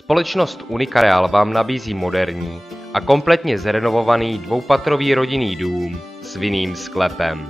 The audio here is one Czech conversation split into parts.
Společnost Unicareal vám nabízí moderní a kompletně zrenovovaný dvoupatrový rodinný dům s vinným sklepem.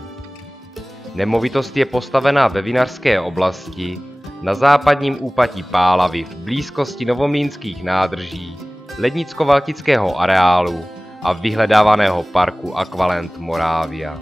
Nemovitost je postavená ve vinařské oblasti na západním úpatí Pálavy v blízkosti novomlínských nádrží, lednicko-valtického areálu a vyhledávaného parku Aqualent Moravia.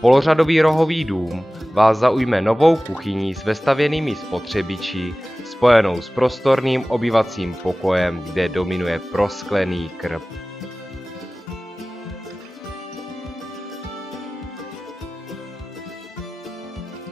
Polořadový rohový dům vás zaujme novou kuchyní s vestavěnými spotřebiči spojenou s prostorným obyvacím pokojem, kde dominuje prosklený krb.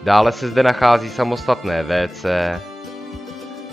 Dále se zde nachází samostatné WC,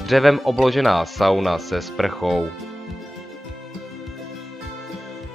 dřevem obložená sauna se sprchou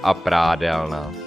a prádelna.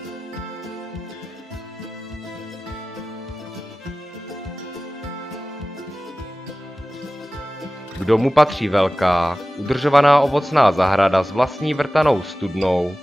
K domu patří velká, udržovaná ovocná zahrada s vlastní vrtanou studnou,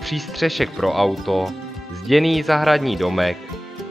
přístřešek pro auto, zděný zahradní domek,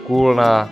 kůlna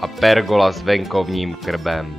a pergola s venkovním krbem.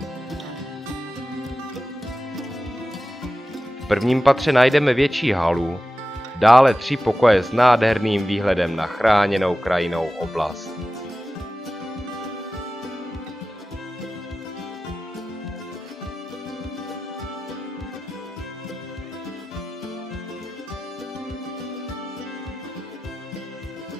V prvním patře najdeme větší halu, dále tři pokoje s nádherným výhledem na chráněnou krajinou oblast.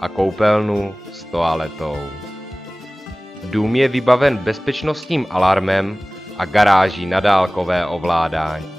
A koupelnu s toaletou. Dům je vybaven bezpečnostním alarmem a garáží na dálkové ovládání.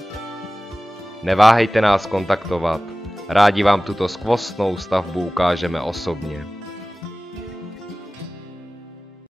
Neváhejte nás kontaktovat, rádi vám tuto skvostnou stavbu ukážeme osobně.